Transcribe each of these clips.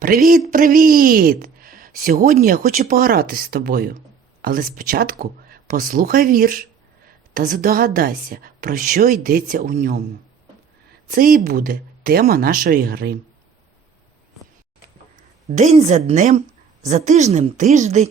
Привіт, привіт! Сьогодні я хочу пограти з тобою. Але спочатку послухай вірш та здогадайся, про що йдеться у ньому. Це і буде тема нашої гри. День за днем, за тижнем тиждень,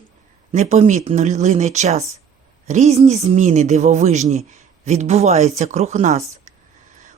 непомітно лине час. Різні зміни дивовижні відбуваються круг нас.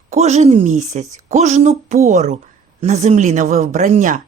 Кожен місяць, кожну пору на землі нове вбрання.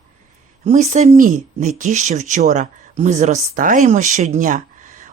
Ми самі, не ті, що вчора, ми зростаємо щодня.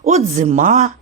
От зима,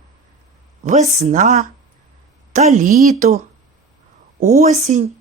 весна та літо, осінь,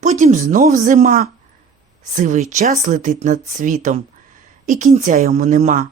потім знов зима. Сивий час летить над світом, і кінця йому нема.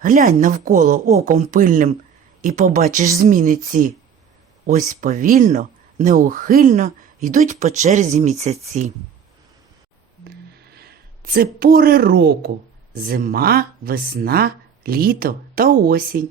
Глянь навколо оком пильним і побачиш зміни ці. Ось повільно, неухильно йдуть по черзі місяці. Це пори року зима, весна, літо та осінь.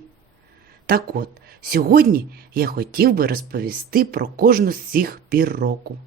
Так от, сьогодні я хотів би розповісти про кожну з цих пір року.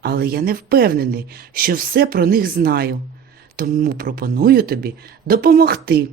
Але я не впевнений, що все про них знаю, тому пропоную тобі допомогти.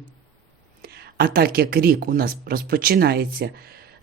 А так як рік у нас розпочинається,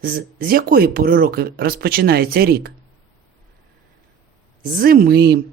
з, з якої пори року розпочинається рік? Зими.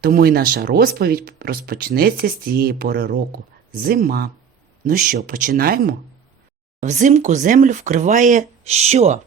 Тому і наша розповідь розпочнеться з цієї пори року зима. Ну що, починаємо? Взимку землю вкриває що?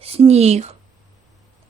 Сніг.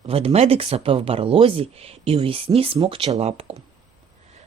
Ведмедик сапе в барлозі і у вісні смокче лапку.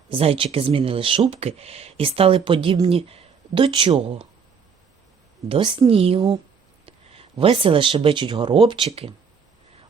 Зайчики змінили шубки і стали подібні до чого? До снігу. Весело шебечуть горобчики.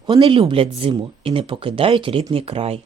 Вони люблять зиму і не покидають рідний край.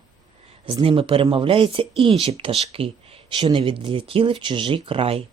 З ними перемовляються інші пташки, що не відлетіли в чужий край.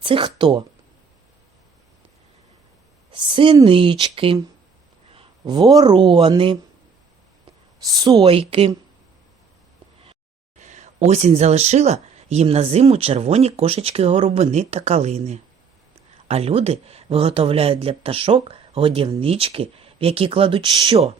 Це хто? Синички, ворони, сойки. Осінь залишила їм на зиму червоні кошечки горобини та калини. А люди виготовляють для пташок годівнички, в які кладуть що?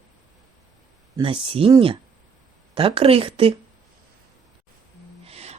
Насіння та крихти.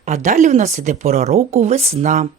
А далі в нас іде пора року весна.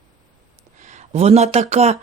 Вона така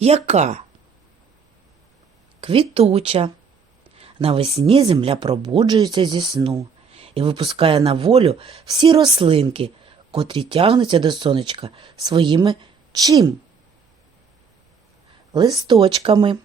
яка? Квітуча. Навесні земля пробуджується зі сну і випускає на волю всі рослинки, котрі тягнуться до сонечка своїми чим? Листочками.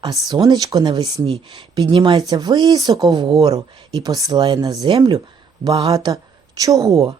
А сонечко навесні піднімається високо вгору і посилає на землю багато чого.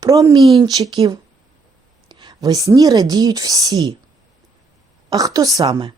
Промінчиків. Весні радіють всі. А хто саме?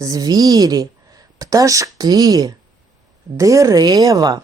Звірі, пташки, дерева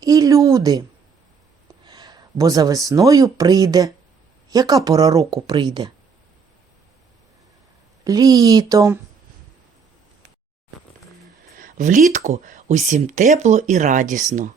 і люди. Бо за весною прийде. Яка пора року прийде? Літо. Влітку усім тепло і радісно.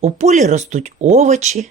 У полі ростуть овочі,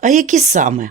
а які саме?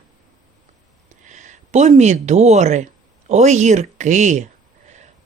Помідори, огірки,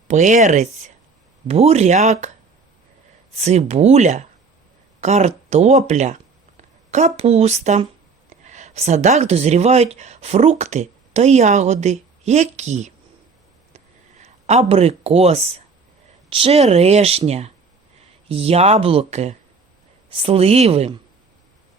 перець, буряк, цибуля, картопля, капуста. В садах дозрівають фрукти та ягоди. Які? Абрикос, черешня, яблуки, сливи.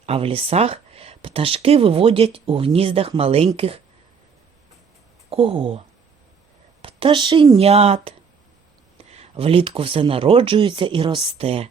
А в лісах пташки виводять у гніздах маленьких кого? Пташенят. Влітку все народжується і росте,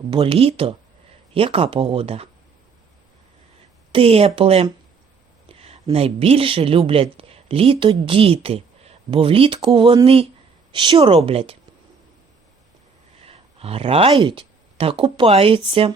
бо літо яка погода? Тепле. Найбільше люблять літо діти, бо влітку вони що роблять? Грають та купаються.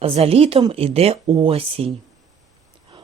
За літом іде осінь.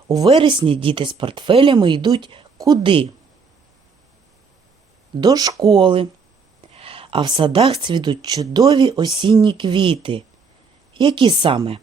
У вересні діти з портфелями йдуть куди? До школи. А в садах цвітуть чудові осінні квіти. Які саме?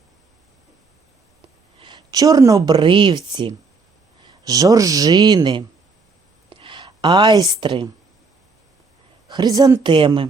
Чорнобривці, жоржини, айстри, хризантеми.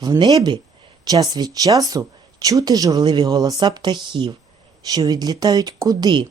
В небі час від часу Чути журливі голоса птахів, що відлітають куди?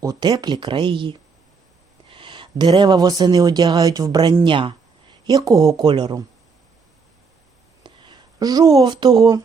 У теплі краї. Дерева восени одягають вбрання. Якого кольору? Жовтого.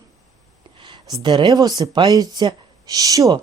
З дерев осипаються що?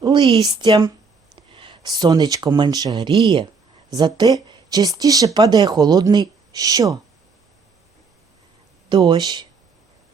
Листя. Сонечко менше гріє, зате частіше падає холодний що? Дощ.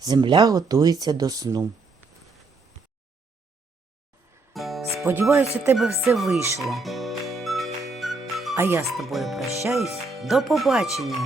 Земля готується до сну. Сподіваюся, у тебе все вийшло. А я з тобою прощаюсь. До побачення.